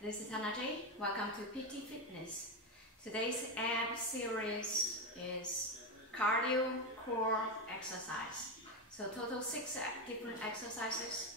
this is Hannah J. Welcome to PT Fitness. Today's ab series is cardio core exercise. So total six different exercises,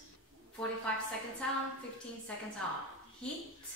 45 seconds on, 15 seconds off. HIIT,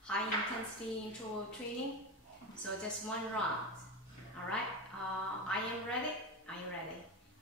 high intensity interval training. So just one round. All right, uh, I am ready. Are you ready?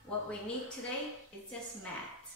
What we need today is just mat.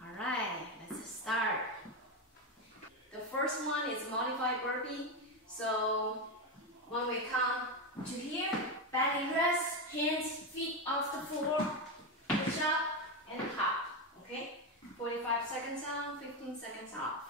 All right, let's start. The first one is modified burpee. So when we come to here, belly rest, hands, feet off the floor, push up and hop. Okay? 45 seconds on, 15 seconds off.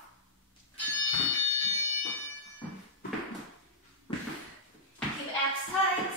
Keep abs tight.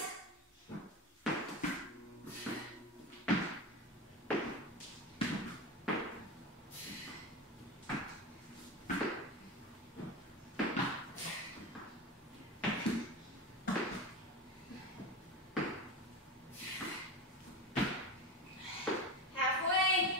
Halfway.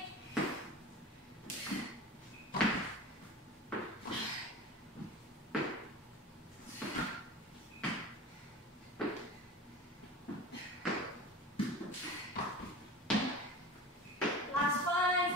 Last five.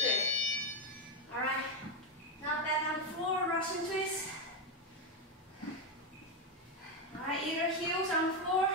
Good. All right. Now back on the floor, Russian twist. All right, either heels on the floor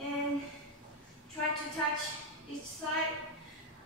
and try to touch each side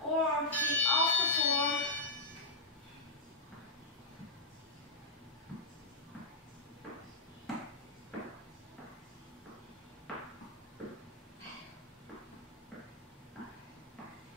or feet off the floor.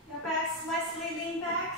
Your back slightly lean back.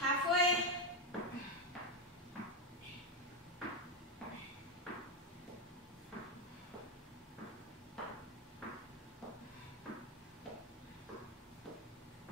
Halfway.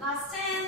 Last 10.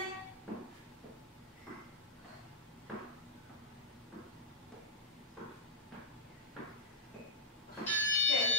Good.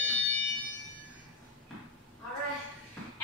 All right.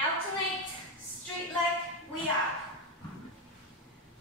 Alternate straight leg, V-up.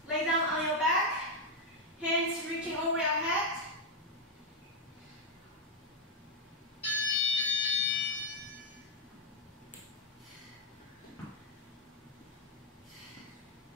Lay down on your back, hands reaching over your head.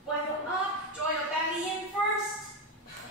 When you're up, draw your belly in first,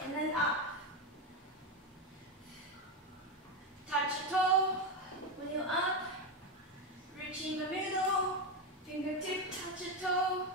and then up. Touch your toe when you're up. Reach in the middle, fingertip touch your toe.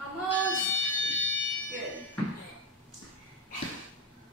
Almost. Good.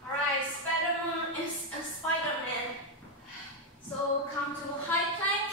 Alright, Spider-Man is a Spider-Man. So come to high plank,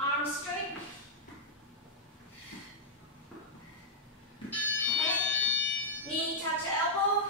arms straight. Okay. Knee touch elbow.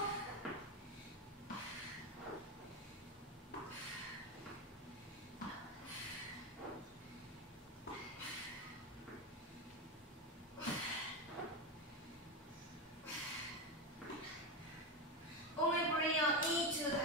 Only bring your knee to the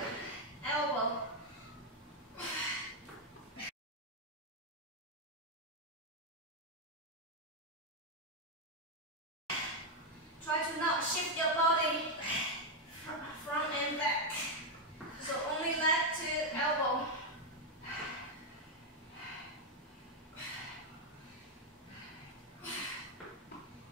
elbow. Try to not shift your body fr- front and back. So only leg to elbow.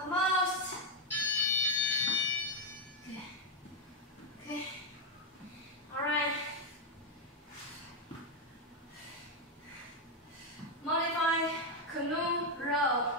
Almost. Good. Okay. All right. Modify canoe row.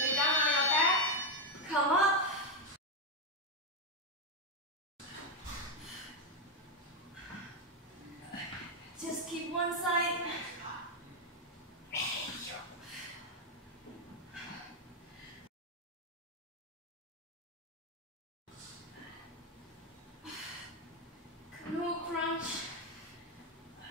Lay down on your back. Come up.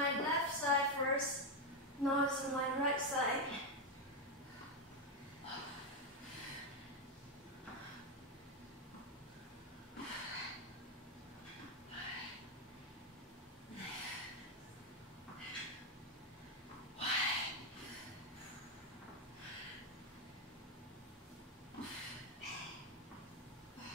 My left side first. On my right side.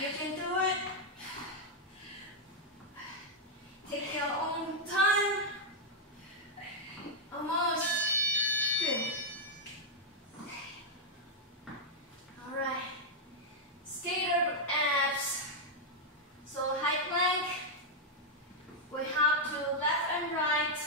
You can do it. Take your own time. Almost. Good. Alright. Skater abs. So high plank. We have to left and right.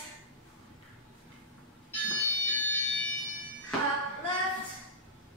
Up left,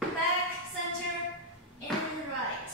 back, center, and right.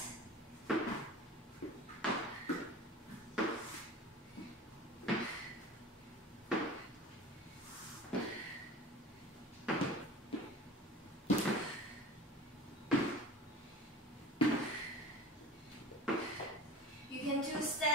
Two step.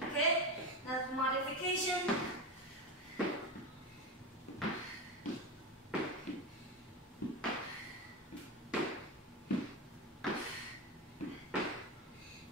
Okay, that's modification.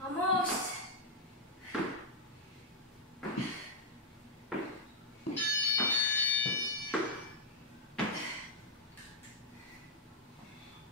Almost.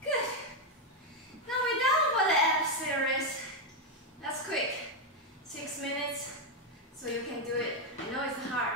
Good. Now we're done for the ab series. That's quick. Six minutes, so you can do it. I know it's hard,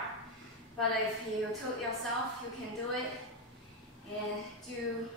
but if you told yourself you can do it and do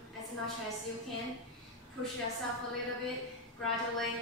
as you can, push yourself a little bit, gradually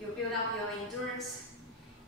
you build up your endurance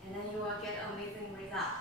and then you will get amazing result.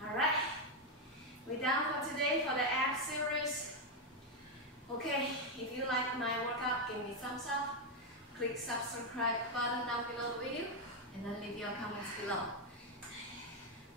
Alright, we're done for today for the ab series. Okay, if you like my workout, give me thumbs up. Click subscribe button down below the video and then leave your comments below.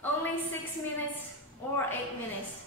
Only 6 minutes or 8 minutes.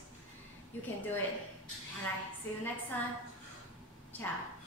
You can do it. Alright, see you next time. Ciao.